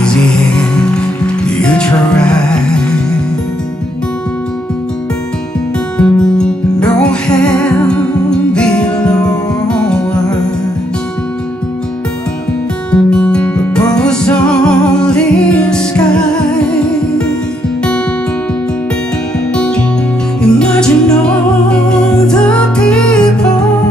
easy here. You try.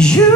You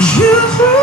You